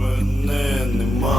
мене нема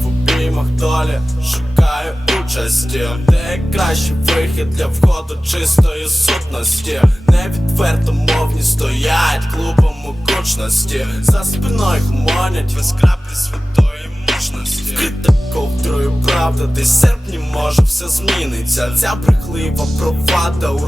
в обіймах долі шукаю участі, де кращий вихід для входу чистої сутності. Невідверто мовні стоять клубом у кучності. За спиною гомонять без краплі святої мужності. Вкрита ковдрою правда, десь серпні може все зміниться. Ця брехлива провада у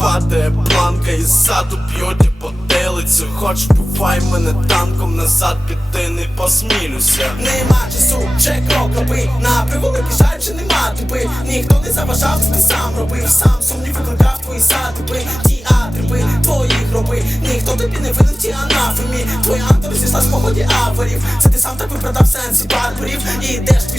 падає планка і ззаду б'ють потилицю. Хоч бувай мене танком назад піти не посмілюся. Нема часу, ще крок роби На превеликий жаль, вже нема доби. Ніхто не заважав, ти сам робив. Сам сумнів викликав твої садиби Театри би, твої гроби Ніхто тобі не винен ті анафемі. Твоя антон зійшла з погоді аверів Це ти сам так виправдав сенсі барбарів І йдеш твій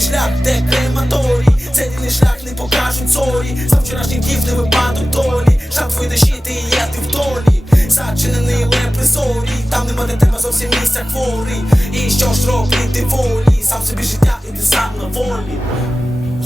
шлях, де крематорій? Це єдиний шлях, не покажуть зорі. За вчорашніх дів не випадок долі Шаг твої душі, ти є ти в долі. Зачинений лепризорій Там нема для тебе зовсім місця хворий І що ж робити волі? Сам собі життя і ти сам на волі.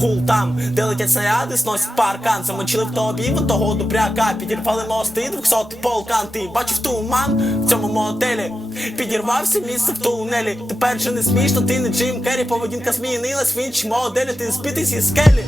Гул там, де летять снаряди, сносять паркан. Замочили в тобі в того добряка. Підірвали мости, двохсотий полкан. Ти бачив туман в цьому мотелі. Підірвався місце в тунелі. Тепер же не смішно, ти не Джим Керрі. Поведінка змінилась в інші моделі. Ти збитий зі скелі.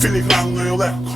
Філігранною легко,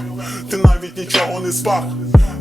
ти навіть нічого не спах.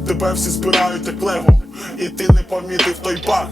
Тебе всі збирають як лего, і ти не помітив той баг.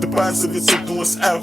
Тепер це відсипнулось его,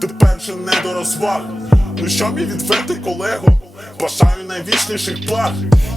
тепер же не до розваг. Ну що мій відвертий колего? Бажаю найвічніших благ.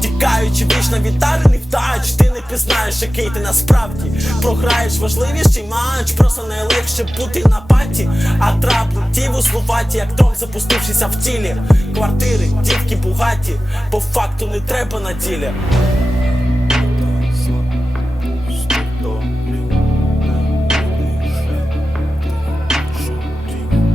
Тікаючи вічно від тари вдач Ти не пізнаєш, який ти насправді. Програєш важливіший матч. Просто найлегше бути на паті. А трапли ті в услуваті, як тром запустившися в тілі. Квартири, дівки бугаті. По факту не треба на ділі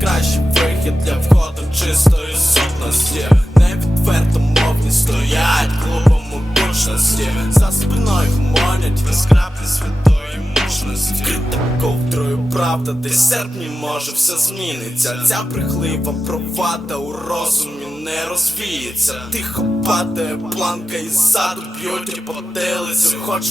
де кращий вихід для входу чистої сутності. Невідверто мовні стоять клубом у кучності. За спиною гомонять без краплі святої мужності. Вкрита ковдрою правда, десь серпні може все зміниться. Ця брехлива провада у розумі не розвіється. Тихо падає планка і ззаду б'ють і потилицю. Хоч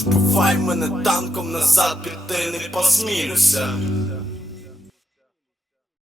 бувай мене танком назад піти не посмілюся.